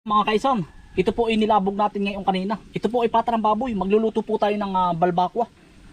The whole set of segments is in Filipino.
Mga kaisan, ito po ay nilabog natin ngayon kanina. Ito po ay pata ng baboy. Magluluto po tayo ng ah, balbakwa.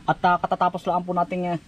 At ah, katatapos lang po nating eh,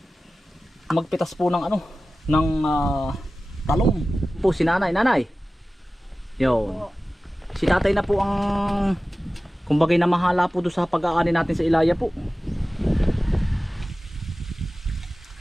magpitas po ng ano, ng ah, talong. Po si nanay, nanay. Yo. Si tatay na po ang kumbagay na mahala po doon sa pag-aani natin sa Ilaya po.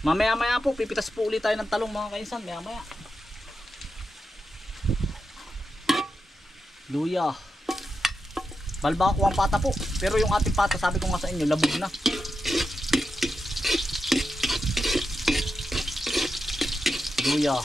Mamaya maya po, pipitas po ulit tayo ng talong mga kaisan. Maya maya. Luya. Balbako ang pata po. Pero yung ating pata, sabi ko nga sa inyo, labog na. Luya.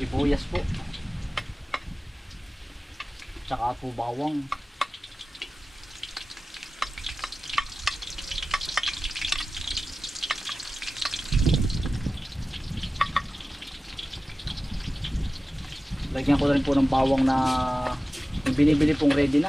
Sibuyas po. Tsaka po bawang. Lagyan ko rin po ng bawang na yung binibili pong ready na.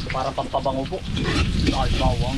So para pampabango po. Ay, bawang.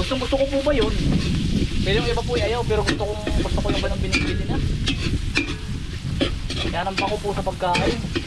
Gustong gusto ko po ba yun? Pero yung iba po ay ayaw, pero gusto ko gusto ko yung ba ng binibili na. Kaya nang bango po sa pagkain.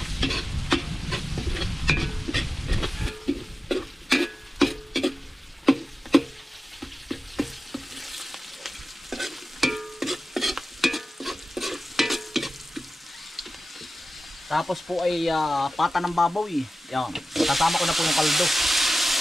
Tapos po ay ah, pata ng baboy. Yan. Kasama ko na po yung kaldo.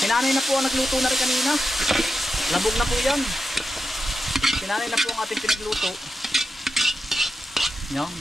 Sinanay na po ang nagluto na rin kanina. Labog na po yan. Sinanay na po ang ating pinagluto. Yan.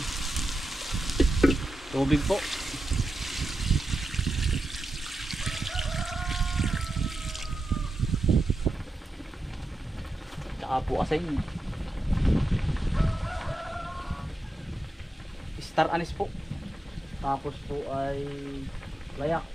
Tubig po. Tsaka po asin. Star anise po. Tapos po ay layak.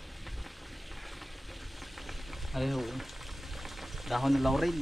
Ayaw. Dahon ng laurel.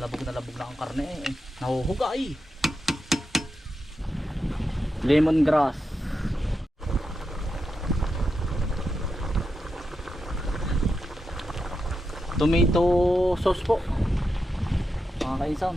Labog na labog na ang karne eh. Nahuhuga eh. Lemongrass. Tomato sauce po. Mga kaisan.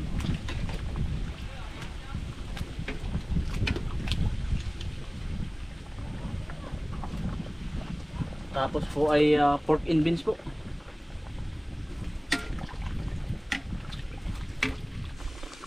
Tapos po ay ah, pork and beans po.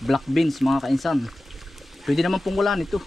Black beans mga kainsan. Pwede naman pong wala nito.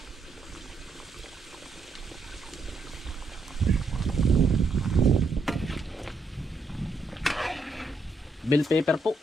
Bell pepper po.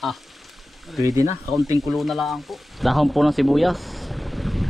Ah, pwede na. Kaunting kulo na lang po. Dahon po ng sibuyas.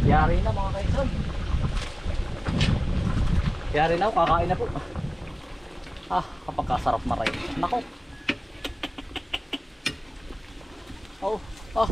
Yari na mga kainsan. Yari na, kakain na po. Ah, kapag kasarap maray. Nako. Oh, ah.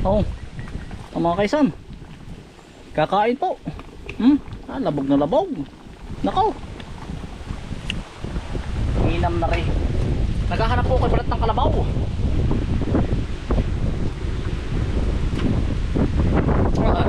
Oh. Ang mga kaisan. Kakain po. Hmm? Ah, labog na labog. Nako. Inam na rin. Naghahanap po kay balat ng kalabaw. Ah,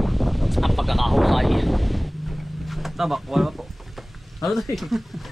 ang pagkakahukay. Tabak, wala po. Ano to eh?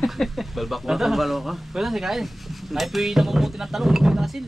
Balbak, wala po, balo ka. Pwede si kain. Ay puwi na mamuti ng talong, hindi na asin.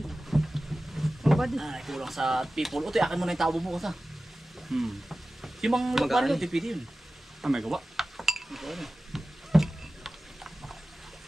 Ay, kulang sa people. Utoy, akin mo na yung tabo mo kasi. Hmm. Yung mga lupan yun, tipid yun. Ah, may gawa.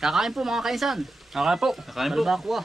Kakain po mga kainsan. Kakain po. Kakain po. Balbakwa.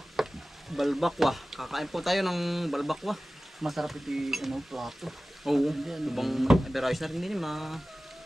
Balbakwa. Kakain po tayo ng balbakwa. Masarap ito yung ano, plato. Oo. Hindi, ano. Ibang everise na rin din ma.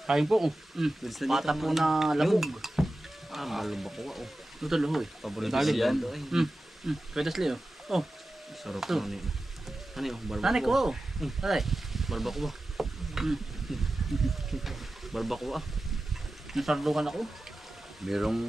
Kain po. Mm. Na Pata dito, po na labog. Ah, balbakwa. Oh. Ito luhoy. Paborito Dali. yan. Mm. Mm. Pwede sli oh. Oh, Sarap Ito. na ano Ano yung balbakwa? nanay ko. Mm. Ay. Balbakwa. Mm. Balbakwa. Nasardukan ako. Merong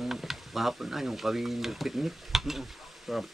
kahapon na yung kami nagpiknik. Sarap.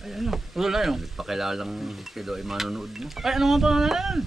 Ay ano. Wala na yun. Nagpakilalang sila ay manonood mo. Ay ano nga pa na yan?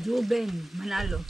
Juben, Manalo.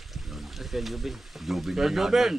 Ay, kay Jubin. Jubin Sir Manalo. Joben.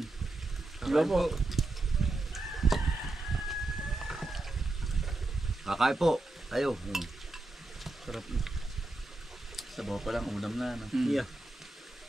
Kakain po. Kakain po. Tayo. Hmm. Sarap. Sabaw pa lang, ulam na. No? Mm. Yeah.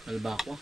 Balbakwa.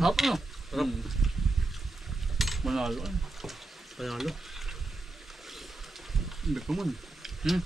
Hap ano? Sarap. Manalo. ano? Panalo. Hindi ko man. Hmm?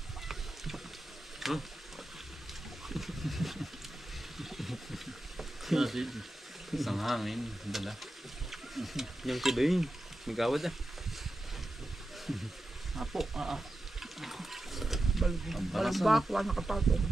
Kasi, isang hangin. Dala. Yung tiba yun. May gawad ah. Apo, ah, ah. Ang balasan. Balbakwa nakapatong.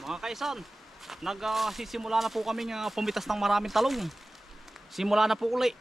Mga kaisan, nagsisimula na po kami ng pumitas ng maraming talong. Simula na po uli.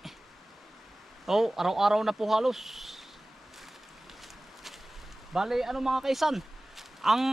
Oh, araw-araw na po halos. Bale, ano mga kaisan? Ang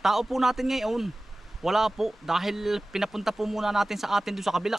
tao po natin ngayon, wala po dahil pinapunta po muna natin sa atin doon sa kabila.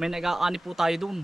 May nag-aani po tayo doon.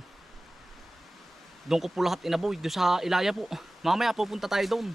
Doon ko po lahat inaboy, doon sa Ilaya po. Mamaya pupunta tayo doon.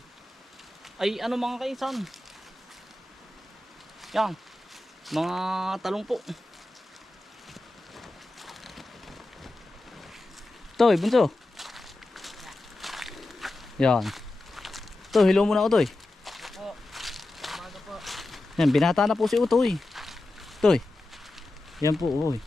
Ay, ano mga kaisan? Yan. Mga talong po. Toy, bunso. Yan. To, hello muna Utoy. Yan, binata na po si Utoy. Toy. Yan po, uy.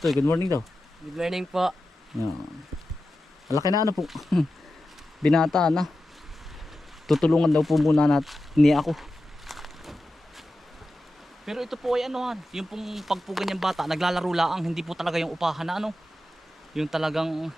Toy, good morning daw. Good morning po. Yan. Laki na ano po. binata na. Tutulungan daw po muna nat ni ako. Pero ito po ay anuhan, yung pong pagpugan niyang bata, naglalaro laang, hindi po talaga yung upahan na ano. Yung talagang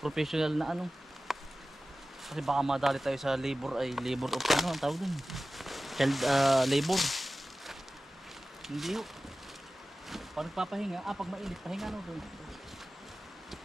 professional na ano. Kasi baka madali tayo sa labor ay labor of ano ang tawag dun. Child ah, labor. Hindi ho. Pag nagpapahinga, ah pag mainit, pahinga no dun.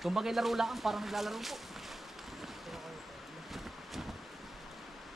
Kung bagay laro lang, parang naglalaro po.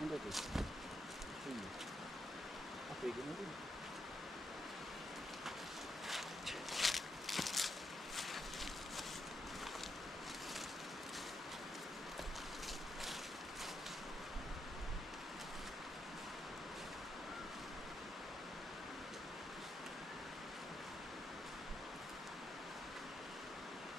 Hindi. Ah, pwede na rin.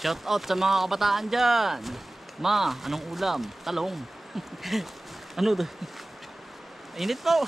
Shout out sa mga kabataan dyan. Ma, anong ulam? Talong. ano to? Init po.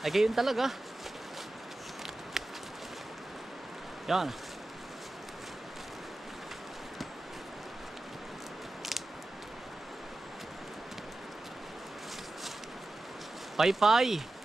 Ay gayon talaga. Yan. Pay-pay.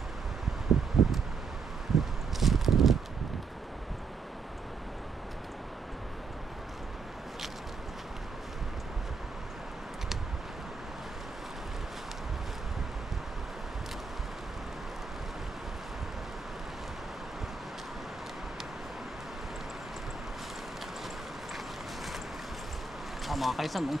Mga kaisan. Oh.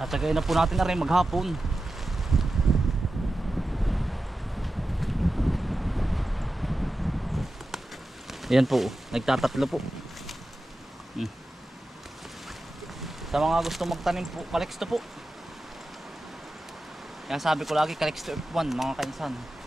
Tatagay na po natin na rin maghapon. Ayan po, nagtatatlo po. Hmm. Sa mga gusto magtanim po, kalexto po. Kaya sabi ko lagi kalexto F1 mga kainsan.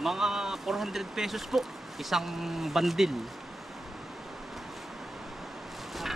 Mga 400 pesos po, isang bandil.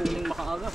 Kuning makaaga.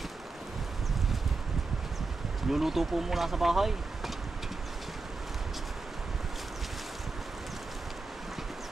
Luluto po muna sa bahay.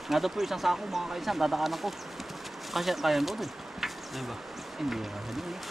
Nga po isang sako mga kaisan, dadaanan ko. Kasi kaya mo doon. Ano ba? Hindi, kasi doon eh.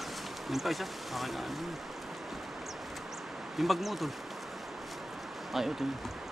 Yung pa isa. Ano. Yung bag mo tol. Ay, ito yun.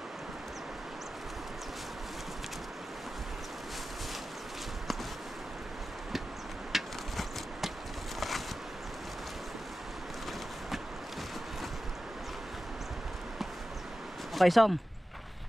Okay, Sam.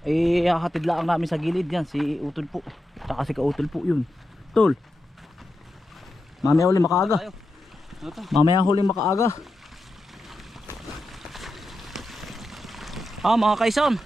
Eh, hahatid lang namin sa gilid yan. Si Utol po. Tsaka si Kautol po yun. Tol. Mamaya uli makaaga. Mamaya huli makaaga. Ah, mga kaisan.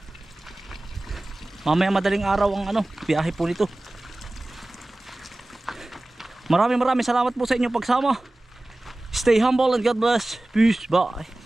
Mamaya madaling araw ang ano, biyahe po nito. Maraming maraming salamat po sa inyong pagsama. Stay humble and God bless. Peace. Bye.